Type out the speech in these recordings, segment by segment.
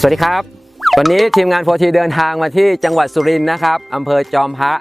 สวัสดีครับ วันนี้ทีมงานโฟทีเดินทางมาที่จังหวัดสุรินทร์นะครับอำเภอจอมพระ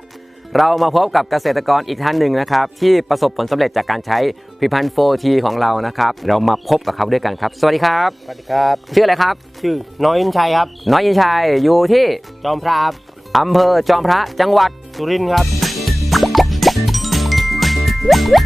เรามาพบกับเกษตรกรอีกท่านหนึ่งนะครับ ที่ประสบผลสำเร็จจากการใช้ผลิตภัณฑ์โฟทีของเรานะครับ เรามาพบกับเขาด้วยกันครับ สวัสดีครับ สวัสดีครับ ชื่ออะไรครับ ชื่อน้อยอินชัยครับ น้อยอินชัยอยู่ที่จอมพระครับอำเภอจอมพระจังหวัดสุรินทร์ครับ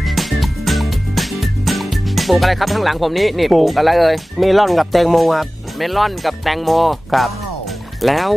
ป ลูกอะไรครับข้างหลังผมนี้นี่ปปลูลูก กอะไรเอ่ยเมลอนกับแตงโมครับเมลอนกับแตงโม ครับแล้ว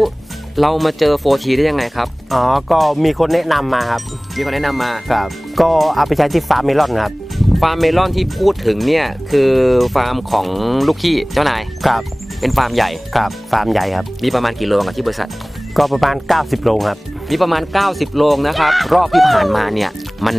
เรามาเจอโฟทีได้ยังไงครับอ๋อก็มีคนแนะนำมาครับมีคนแนะนำมา ครับก็เอาไปใช้ที่ฟาร์มเมลอนครับฟาร์มเมลอนที่พูดถึงเนี่ยคือฟาร์มของลูกขี้เจ้านาย ครับเป็นฟาร์มใหญ่ ครับฟาร์มใหญ่ครับ มีประมาณกี่โรงอะที่บริษัท ก็ประมาณ 90โรงครับ มีประมาณ 90โรงนะครับ รอบที่ผ่านมาเนี่ย มัน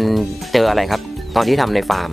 เจออะไรครับ ตอนที่ทำในฟาร์ม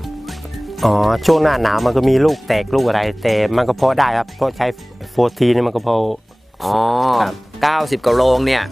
อ๋อช่วงหน้าหนาวมันก็มีลูกแตกลูกอะไร แต่มันก็พอได้ครับเพราะใช้โฟทีนี่มันก็พอ อ๋อครับ90กว่าโรงเนี่ย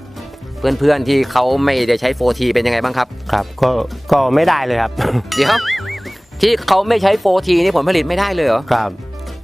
เพื่อนๆที่เขาไม่ได้ใช้ 4T เป็นยังไงบ้างครับ ครับ ก็ก็ไม่ได้เลยครับ เดี๋ยวที่เขาไม่ใช้ 4T นี่ผลผลิตไม่ได้เลยเหรอ ครับ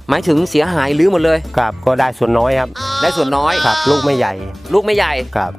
หมายถึงเสียหายหรือหมดเลย ครับก็ได้ส่วนน้อยครับ ได้ส่วนน้อย ครับ ลูกไม่ใหญ่ลูกไม่ใหญ่ ครับ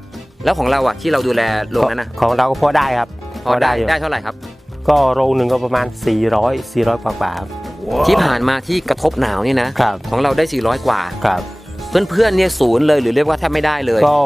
แล้วของเราอะที่เราดูแลโรงนั้นนะของเราก็พอได้ครับ พอได้อยู่ได้เท่าไหร่ครับ ก็โรงหนึ่งก็ประมาณ 400 400 กว่ากว่าครับที่ผ่านมาที่กระทบหนาวนี่นะ ครับของเราได้ 400 กว่า ครับ เพื่อนๆเนี่ยศูนย์เลยหรือเรียกว่าแทบไม่ได้เลย ก็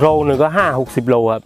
โลหนึ่งก็ห้าหกสิบโลครับ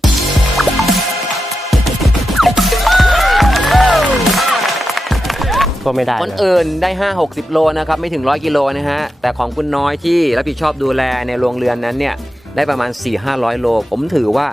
ก็ไม่ได้คนเลยอื่นได้ 5 60 โลนะครับ ไม่ถึง 100 กิโลนะฮะ แต่ของคุณน้อยที่รับผิดชอบดูแลในโรงเรือนนั้นเนี่ย ได้ประมาณ 4-500 โล ผมถือว่า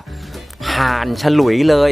ผ่านฉลุยเลย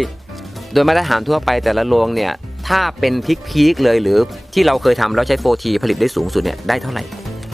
โดยมาตรฐานทั่วไปแต่ละโรงเนี่ยถ้าเป็นพีคๆเลยหรือที่เราเคยทำแล้วใช้ 4T ผลิตได้สูงสุดเนี่ยได้เท่าไหร่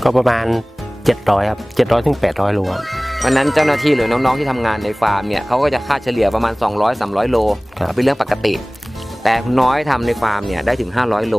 ก็ประมาณ 700ครับ700ถึง800โลครับ วันนั้นเจ้าหน้าที่หรือน้องๆที่ทำงานในฟาร์มเนี่ยเขาก็จะค่าเฉลี่ยประมาณ 200-300 โลครับ เป็นเรื่องปกติ แต่คุณน้อยทำในฟาร์มเนี่ยได้ถึง 500 โล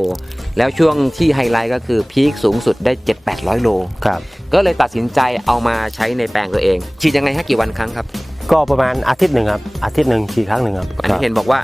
แล้วช่วงที่ไฮไลท์ก็คือพีคสูงสุดได้ 7-800 โล ครับ ก็เลยตัดสินใจเอามาใช้ในแปลงตัวเอง ฉีดยังไงให้กี่วันครั้งครับ ก็ประมาณอาทิตย์หนึ่งครับอาทิตย์หนึ่งฉีดครั้งหนึ่งครับ อันนี้เห็นบอกว่า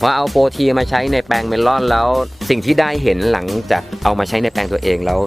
พอเอาโปรทีมาใช้ในแปลงเมลอนแล้ว สิ่งที่ได้เห็นหลังจากเอามาใช้ในแปลงตัวเองแล้ว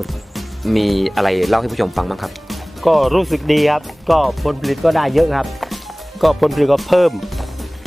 มีอะไรเล่าให้ผู้ชมฟังบ้างครับ ก็รู้สึกดีครับ ก็ผลผลิตก็ได้เยอะครับ ก็ผลผลิตก็เพิ่ม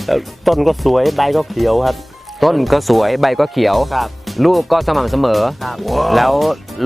แล้วต้นก็สวยใบก็เขียวครับ ต้นก็สวยใบก็เขียว ครับ ลูกก็สม่ำเสมอ ครับแล้ว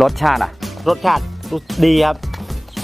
รสชาติอะ รสชาติดีครับ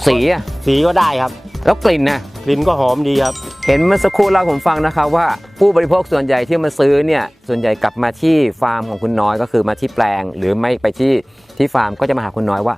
สีอะสีก็ได้ครับ แล้วกลิ่นน่ะ กลิ่นก็หอมดีครับ เห็นเมื่อสักครู่เล่าให้ผมฟังนะครับว่าผู้บริโภคส่วนใหญ่ที่มาซื้อเนี่ยส่วนใหญ่กลับมาที่ฟาร์มของคุณน้อยก็คือมาที่แปลง หรือไม่ไปที่ที่ฟาร์มก็จะมาหาคุณน้อยว่า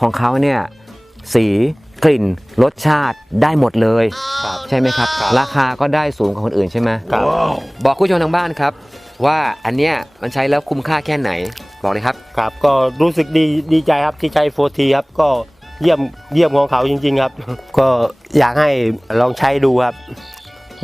ของเขาเนี่ยสีกลิ่นรสชาติได้หมดเลยครับใช่ไหมครับครับราคาก็ได้สูงกว่าคนอื่นใช่ไหมครับ บอกผู้ชมทางบ้านครับ ว่าอันเนี้ยมันใช้แล้วคุ้มค่าแค่ไหนบอกเลยครับ ครับก็รู้สึกดีดีใจครับที่ใช้โฟทีครับก็ เยี่ยมเยี่ยมของเขาจริง ๆ ครับ ก็อยากให้ลองใช้ดูครับ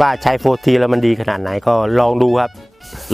ว่าใช้โฟทีแล้วมันดีขนาดไหนก็ลองดูครับ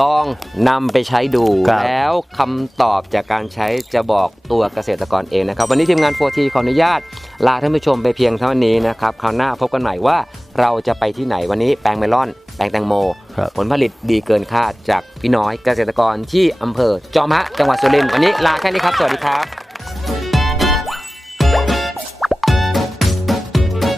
ลองนำไปใช้ดู ครับ แล้วคำตอบจากการใช้จะบอกตัวเกษตรกรเองนะครับ วันนี้ทีมงาน 4T ขออนุญาต ลาท่านผู้ชมไปเพียงเท่านี้นะครับ คราวหน้าพบกันใหม่ว่าเราจะไปที่ไหนวันนี้แปลงเมลอน แปลงแตงโม ครับ ผลผลิตดีเกินคาดจากพี่น้อยเกษตรกรที่อำเภอจอมพระจังหวัดสุรินทร์วันนี้ลาแค่นี้ครับ สวัสดีครับ